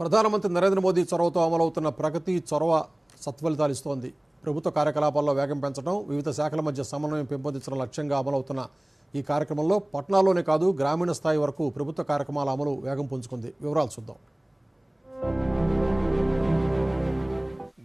ప్రధానమంత్రి నరేంద్ర మోదీ చొరవతో అమలవుతున్న ప్రగతి చొరవ సత్ఫలితాలు ఇస్తోంది. ప్రభుత్వ కార్యకలాపాల్లో వేగం పెంచడం వివిధ శాఖల మధ్య సమన్వయం పెంపొందించడం లక్ష్యంగా అమలవుతున్న ఈ కార్యక్రమంలో పట్టణాల్లోనే కాదు గ్రామీణ స్థాయి వరకు ప్రభుత్వ కార్యక్రమాల అమలు వేగం పుంజుకుంది. వివరాలు చూద్దాం.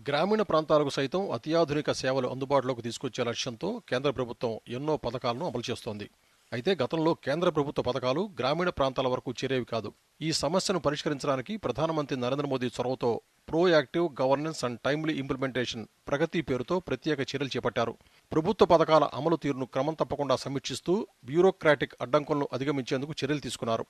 గ్రామీణ ప్రాంతాలకు సైతం అత్యాధునిక సేవలు అందుబాటులోకి తీసుకొచ్చే లక్ష్యంతో కేంద్ర ప్రభుత్వం ఎన్నో పథకాలను అమలు చేస్తోంది. అయితే గతంలో కేంద్ర ప్రభుత్వ పథకాలు గ్రామీణ ప్రాంతాల వరకు చేరేవి కాదు. ఈ సమస్యను పరిష్కరించడానికి ప్రధానమంత్రి నరేంద్ర మోదీ చొరవతో proactive governance and timely implementation Pragati పేరుతో ప్రత్యేక చర్యలు చేపట్టారు. ప్రభుత్వ పథకాల అమలు తీరును క్రమం తప్పకుండా సమీక్షిస్తూ బ్యూరోక్రాటిక్ అడ్డంకులను అధిగమించేందుకు చర్యలు తీసుకున్నారు.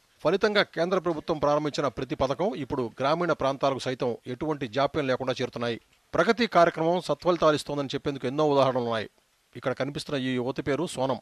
ఫలితంగా కేంద్ర ప్రభుత్వం ప్రారంభించిన ప్రతి పథకం ఇప్పుడు గ్రామీణ ప్రాంతాలకు సైతం ఎటువంటి జాప్యం లేకుండా చేరుతున్నాయి. ప్రగతి కార్యక్రమం సత్ఫలితాలిస్తోందని చెప్పేందుకు ఎన్నో ఉదాహరణలున్నాయి ఇక్కడ కనిపిస్తున్న ఈ యువతి పేరు సోనం.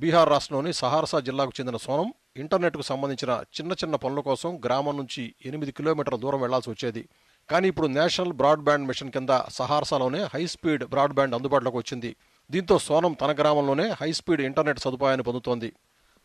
బీహార్ రాష్ట్రంలోని సహార్సా జిల్లాకు చెందిన సోనం ఇంటర్నెట్కు సంబంధించిన చిన్న చిన్న పనుల కోసం గ్రామం నుంచి ఎనిమిది కిలోమీటర్ల దూరం వెళ్ళాల్సి వచ్చేది. కానీ ఇప్పుడు నేషనల్ బ్రాడ్బ్యాండ్ మిషన్ కింద సహార్సాలోనే హైస్పీడ్ బ్రాడ్బ్యాండ్ అందుబాటులోకి వచ్చింది. దీంతో సోనం తన గ్రామంలోనే హైస్పీడ్ ఇంటర్నెట్ సదుపాయాన్ని పొందుతోంది.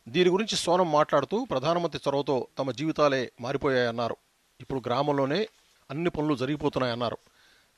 దీని గురించి సోనం మాట్లాడుతూ ప్రధానమంత్రి చొరవతో తమ జీవితాలే మారిపోయాయన్నారు. ఇప్పుడు గ్రామంలోనే అన్ని పనులు జరిగిపోతున్నాయన్నారు.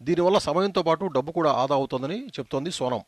దీనివల్ల సమయంతో పాటు డబ్బు కూడా ఆదా అవుతుందని చెప్తోంది సోనం.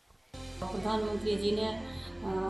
ప్రధానమంత్రి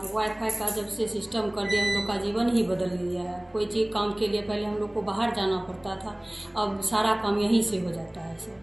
वाईफाई का जब से सिस्टम कर दिया हम लोग का जीवन ही बदल गया है कोई चीज़ काम के लिए पहले हम लोग को बाहर जाना पड़ता था अब सारा काम यहीं से हो जाता है सर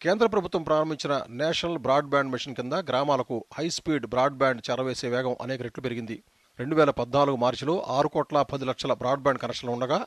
కేంద్ర ప్రభుత్వం ప్రారంభించిన నేషనల్ బ్రాడ్బ్యాండ్ మిషన్ కింద గ్రామాలకు హై స్పీడ్ బ్రాడ్బ్యాండ్ చేరవేసే వేగం అనేక రెట్లు పెరిగింది రెండు వేల పద్నాలుగు మార్చిలో ఆరు కోట్ల పది లక్షల బ్రాడ్బ్యాండ్ కనెక్షన్లు ఉండగా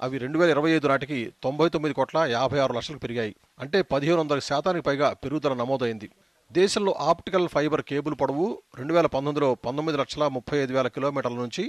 అవి రెండు వేల ఇరవై ఐదు నాటికి తొంభై తొమ్మిది కోట్ల యాభై ఆరు లక్షలకు పెరిగాయి అంటే పదిహేను వందల శాతానికి పైగా పెరుగుదల నమోదైంది దేశంలో ఆప్టికల్ ఫైబర్ కేబుల్ పొడవు రెండు వేల పంతొమ్మిదిలో పంతొమ్మిది లక్షల ముప్పై ఐదు వేల కిలోమీటర్ల నుంచి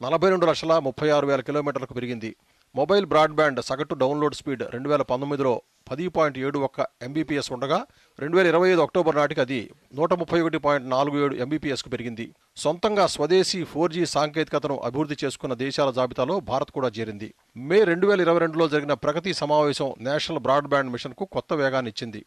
నలభై రెండు లక్షల ముప్పై ఆరు వేల కిలోమీటర్లకు పెరిగింది. మొబైల్ బ్రాడ్బ్యాండ్ సగటు డౌన్లోడ్ స్పీడ్ రెండు వేల పంతొమ్మిదిలో పది పాయింట్ ఏడు ఒక్క ఎంబీపీఎస్ ఉండగా రెండు వేల ఇరవై ఐదు అక్టోబర్ నాటికి అది నూట ముప్పై ఒకటి పాయింట్ నాలుగు ఏడు ఎంబీపీఎస్కు పెరిగింది. సొంతంగా స్వదేశీ ఫోర్ జీ సాంకేతికతను అభివృద్ధి చేసుకున్న దేశాల జాబితాలో భారత్ కూడా చేరింది. మే రెండు వేల ఇరవై రెండులో జరిగిన ప్రగతి సమావేశం నేషనల్ బ్రాడ్బ్యాండ్ మిషన్కు కొత్త వేగాన్ని ఇచ్చింది.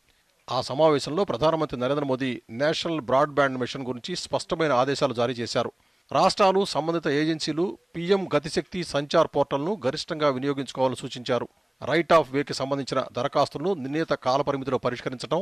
ఆ సమావేశంలో ప్రధానమంత్రి Narendra Modi national broadband mission గురించి స్పష్టమైన ఆదేశాలు జారీ చేశారు. రాష్ట్రాలు సంబంధిత ఏజెన్సీలు పీఎం గతిశక్తి సంచార్ పోర్టల్ను గరిష్టంగా వినియోగించుకోవాలని సూచించారు. రైట్ ఆఫ్ వేకి సంబంధించిన దరఖాస్తులను నిర్ణీత కాలపరిమితిలో పరిష్కరించడం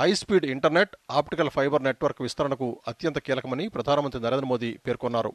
high speed internet optical fibre network విస్తరణకు అత్యంత కీలకమని ప్రధానమంత్రి నరేంద్ర మోదీ పేర్కొన్నారు.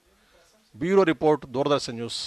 Bureau report Doordarshan news.